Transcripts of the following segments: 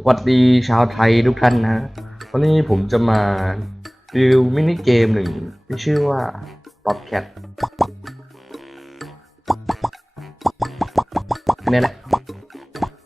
สวัสดีชาวไทยทุกท่านนะ วันนี้ผมจะมารีวิวมินิเกมหนึ่งที่ชื่อว่า Bobcat อันนี้แหละ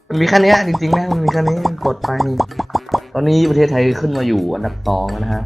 มันมีแค่นี้จริงๆนะมันมีแค่นี้กดไป ตอนนี้ประเทศไทยขึ้นมาอยู่อันดับสองนะฮะ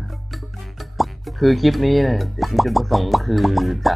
คือคลิปนี้เนี่ยจุดประสงค์คือจะ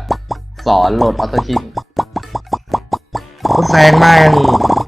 สอนโหลดออโต้คลิกก็แซงม่ง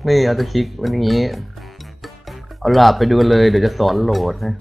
นี่ออโต้คลิกเป็นอย่างนี้ เอาล่ะไปดูเลยเดี๋ยวจะสอนโหลดนะ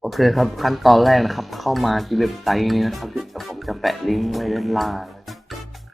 โอเคครับขั้นตอนแรกนะครับ เข้ามาที่เว็บไซต์นี้นะครับที่ผมจะแปะลิงก์ไว้ด้านล่าง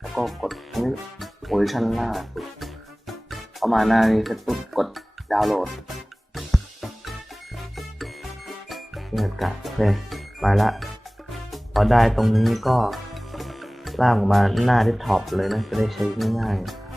แล้วก็กดนี้โพซิชันล่าสุดเข้ามาหน้านี้เสร็จปุ๊บกดดาวน์โหลดนี่กะโอเคมาละพอได้ตรงนี้ก็ล่ากออกมาหน้าเดสก์ท็อปเลยนะจะได้ใช้ง่ายๆ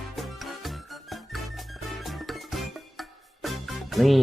นี่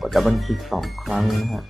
กดดับเบิลคลิกสองครั้งนะฮะ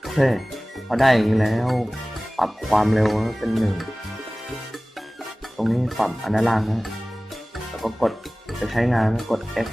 โอเคพอได้อย่างนี้แล้ว ปรับความเร็วเป็นหนึ่งตรงนี้ปรับอันด้านล่างนะแล้วก็กดจะใช้งานนะกด F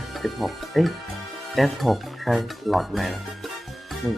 F 16เอ้ย F 6ใช่หลอดไหนล่ะนี่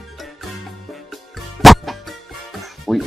อุ้ย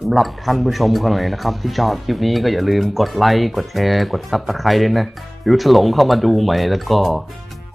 สำหรับท่านผู้ชมคนไหนนะครับ ที่ชอบคลิปนี้ก็อย่าลืมกดไลค์กดแชร์กดซับสไครต์ด้วยนะหรือถลงเข้ามาดูใหม่แล้วก็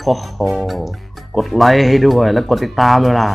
โอ้โหกดไลค์ให้ด้วยแล้วกดติดตามด้วยล่ะ